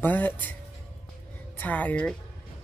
but tired.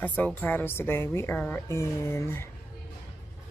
I sold platters today. We are in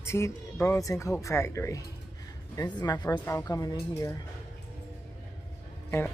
T Burlington Coat Factory. And this is my first time coming in here. And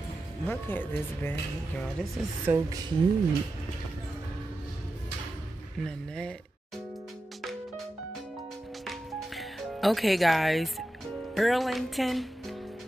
look at this bag, y'all. This is so cute. Nanette. Okay, guys. Burlington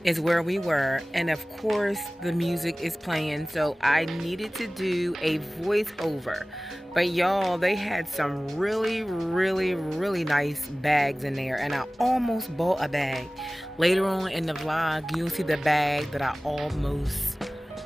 is where we were and of course the music is playing so I needed to do a voiceover. But y'all they had some really really really nice bags in there and I almost bought a bag. Later on in the vlog you'll see the bag that I almost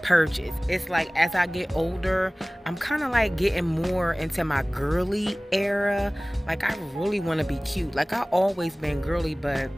purchased. It's like as I get older I'm kind of like getting more into my girly era. Like I really want to be cute. Like I always been girly but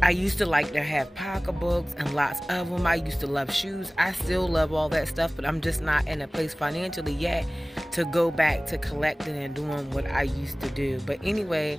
I used to like to have pocketbooks and lots of them. I used to love shoes. I still love all that stuff, but I'm just not in a place financially yet to go back to collecting and doing what I used to do. But anyway,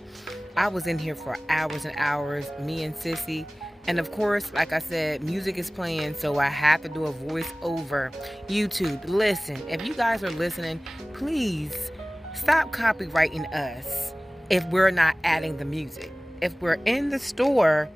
I was in here for hours and hours, me and Sissy. And of course, like I said, music is playing, so I have to do a voice over. YouTube, listen, if you guys are listening, please stop copywriting us if we're not adding the music. If we're in the store,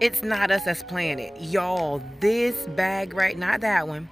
it's not us that's playing it. Y'all, this bag right, not that one.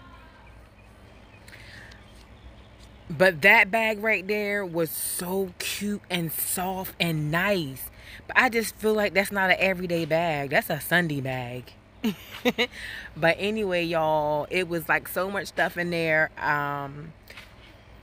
But that bag right there was so cute and soft and nice. But I just feel like that's not an everyday bag. That's a Sunday bag. but anyway, y'all, it was like so much stuff in there. Um,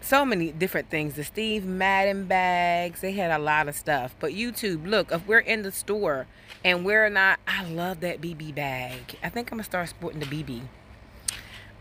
so many different things. The Steve Madden bags, they had a lot of stuff. But YouTube, look, if we're in the store and we're not, I love that bebe bag. I think I'm gonna start sporting the bebe.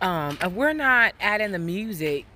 Um, if we're not adding the music,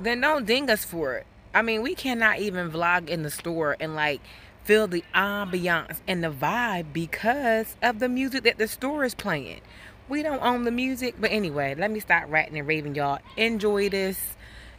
then don't ding us for it. I mean, we cannot even vlog in the store and like feel the ambiance and the vibe because of the music that the store is playing. We don't own the music, but anyway, let me stop ratting and raving, y'all. Enjoy this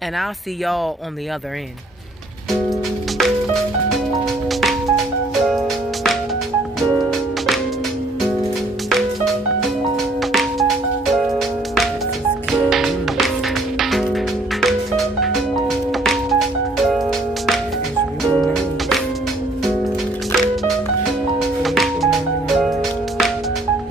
and I'll see y'all on the other end.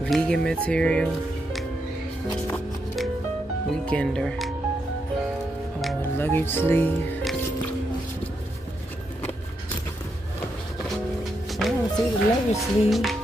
Vegan material. Weekender. Oh, luggage sleeve. I don't see the luggage sleeve.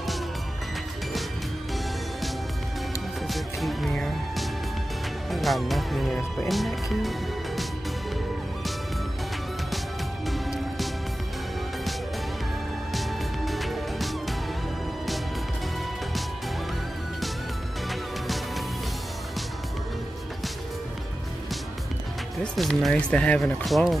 This is nice to have in a cloth.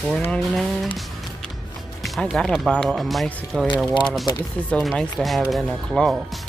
$4.99. I got a bottle of micellar water, but this is so nice to have it in a cloth.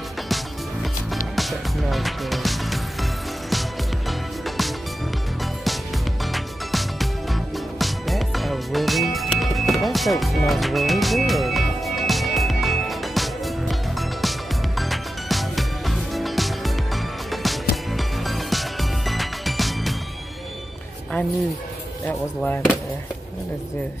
Lavender. What is this?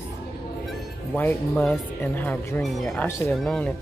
White musk and hydrangea. I should have known it.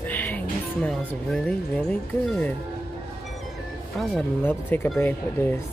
Dang, it smells really, really good. I would love to take a bath with this.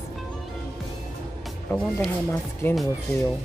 I wonder how my skin would feel.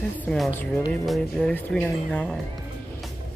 This smells really, really good. It's $3.99.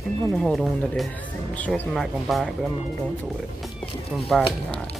I'm gonna hold on to this. I'm sure if I'm not gonna buy it, but I'm gonna hold on to it. If I'm buy it or not.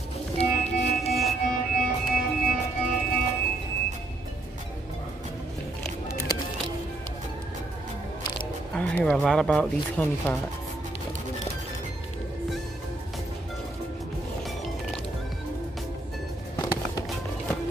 I hear a lot about these honey pots.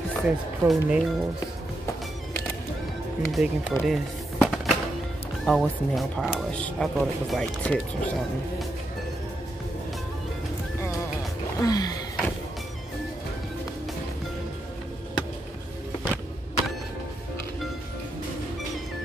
It says Pro Nails. I'm digging for this. Oh, it's nail polish. I thought it was like tips or something. Mm.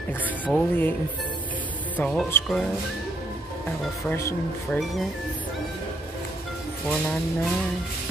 Exfoliating salt scrub. A refreshing fragrance. $4.99.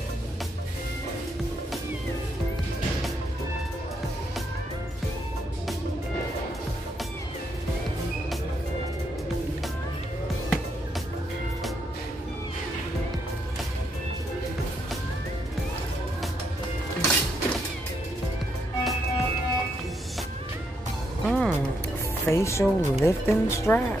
facial lifting strap.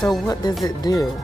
So what does it do?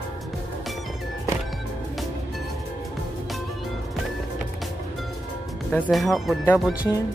Does it help with double chin?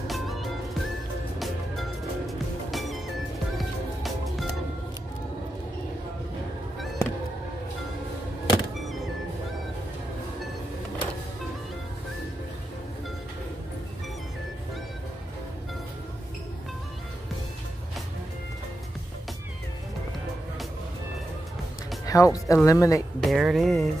Helps eliminate there it is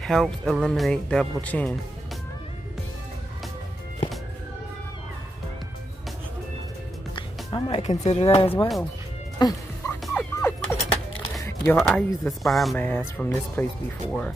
helps eliminate double chin I might consider that as well Yo, I used a spy mask from this place before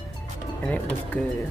and it was good.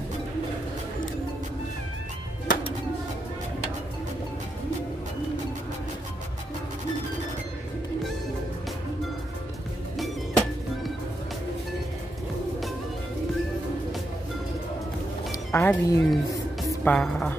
I've used spa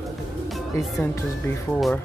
essentials before.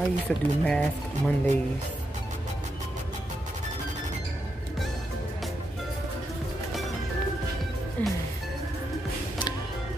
I used to do mask Mondays.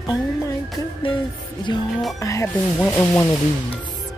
Oh my goodness, y'all, I have been wanting one of these.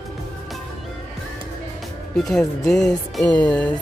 Because this is,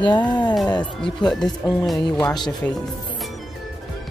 yes, you put this on and you wash your face.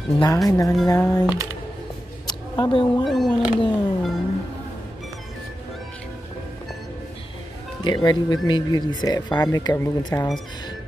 Nine ninety nine. I've been wanting one of them. Get ready with me beauty set. Five makeup removing towels,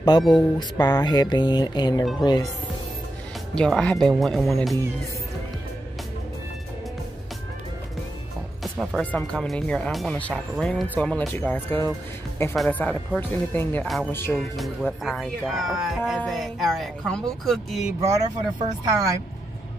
bubble spa headband, and the wrist. Yo, I have been wanting one of these. It's my first time coming in here. I want to shop around, so I'm gonna let you guys go. If I decide to purchase anything, then I will show you what I got. Okay. All right, Crumbl cookie. Brought her for the first time.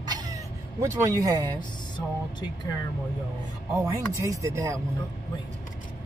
Which one you have? Salty caramel, y'all. Oh, I ain't tasted that one. Oh, wait.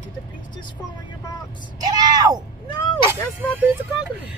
Did the piece just fall in your box? Get out! No, that's my piece of cookie.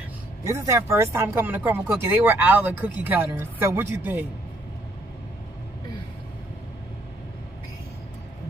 This is their first time coming to Crumbl cookie. They were out of the cookie cutters. So what you think?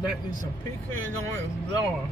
That is some pecans on it. Lord.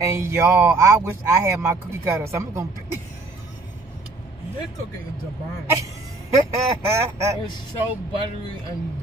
And y'all, I wish I had my cookie cutter. So I'm gonna pick. This cookie is bomb. it's so buttery and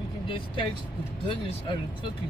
you can just taste the goodness of the cookie.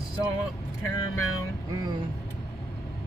Salt, caramel. mm,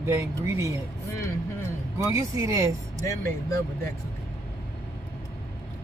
the ingredients. Mm-hmm. Well, you see this. They made love with that cookie.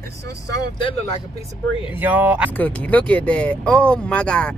It's so soft. That look like a piece of bread. Y'all, cookie. Look at that. Oh my God.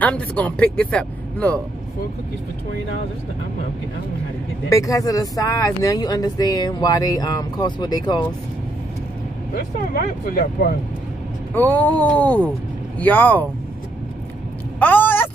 I'm just gonna pick this up. Look. Four cookies for twenty dollars. I'm gonna. I don't know how to get that. Because of the size, now you understand why they um cost what they cost. That's not right for that part. Ooh, y'all.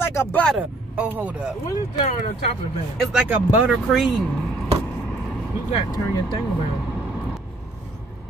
Like a butter. Oh, hold up. What is that on top of the bag? It's like a buttercream. You got to turn your thing around.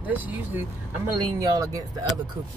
That's usually, I'm gonna lean y'all against the other cookie.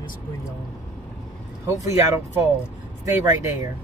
This way, y'all. Hopefully y'all don't fall. Stay right there.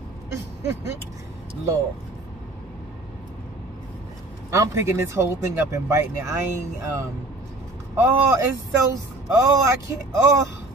Lord. I'm picking this whole thing up and biting it. I ain't, um, oh, it's so, oh, I can't, oh.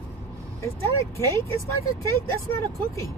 Is that a cake? It's like a cake. That's not a cookie.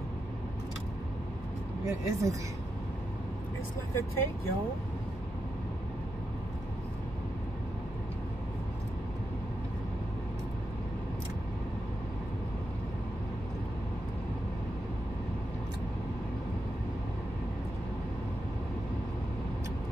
It isn't. It's like a cake, y'all.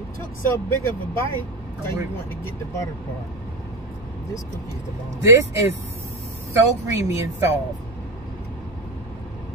It took so big of a bite that you want to get the butter part. This cookie is the bomb. This is so creamy and soft.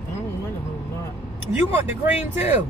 I don't want a whole lot. You want the cream too.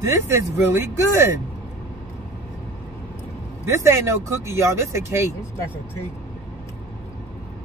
This is really good. This ain't no cookie, y'all. This a cake. It's like a cake.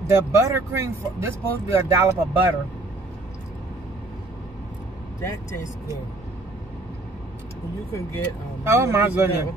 The buttercream, this supposed to be a dollop of butter. That tastes good. You can get. Um, Oh, my this goodness.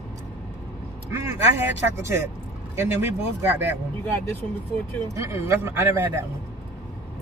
Mm, I had chocolate chip, and then we both got that one. You got this one before too. Mm-mm, that's my, I never had that one.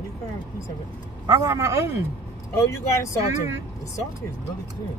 You a piece of it. I got my own. Oh, you got it salted. Mhm. The salted is really good.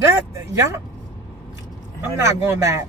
That y'all, I'm not going back.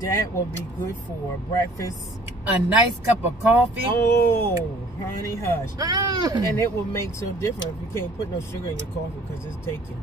That would be good for breakfast, a nice cup of coffee. Oh, honey hush. Mm. And it will make so different if you can't put no sugar in your coffee because it's taken.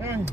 Mm.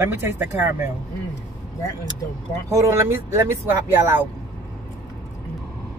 Let me taste the caramel. Mm, that is the bomb. Hold on, let me let me swap y'all out.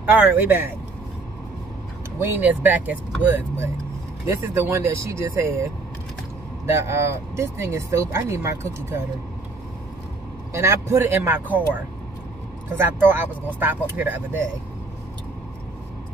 All right, we back. We ain't as back as we was, but this is the one that she just had. The uh, this thing is so. I need my cookie cutter, and I put it in my car because I thought I was gonna stop up here the other day.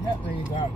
That thing got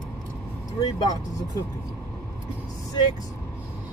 three boxes of cookies. Six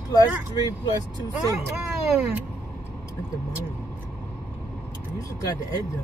plus three plus two singles. Mm-mm. At the bottom. You just got the edge of it.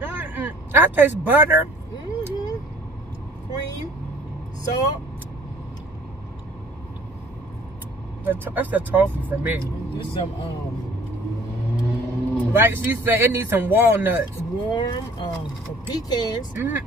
Mm-mm. I taste butter. Mm-hmm. Cream, salt, That's a toffee for me. just some um Like she said, it needs some walnuts. warm um for pecans. Mm.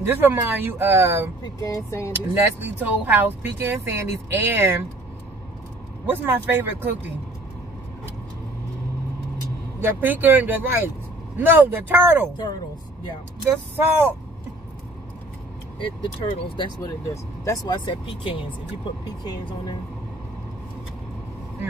This remind you of Pecan sandies. Nestle Toll House pecan sandies and what's my favorite cookie? The pecan delights. No, the turtle. Turtles. Yeah. The salt. It the turtles, that's what it does. That's why I said pecans. If you put pecans on there.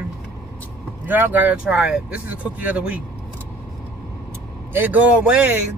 Mm. Y'all gotta try it. This is a cookie of the week. It go away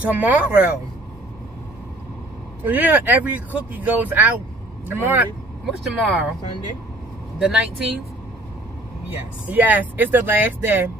tomorrow. Yeah, every cookie goes out tomorrow. Monday. What's tomorrow? Sunday? The 19th? Yes. Yes, it's the last day.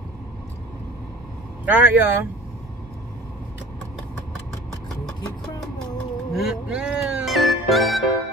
All right, y'all. Cookie crumble. Mm-mm.